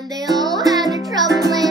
and they all had a trouble.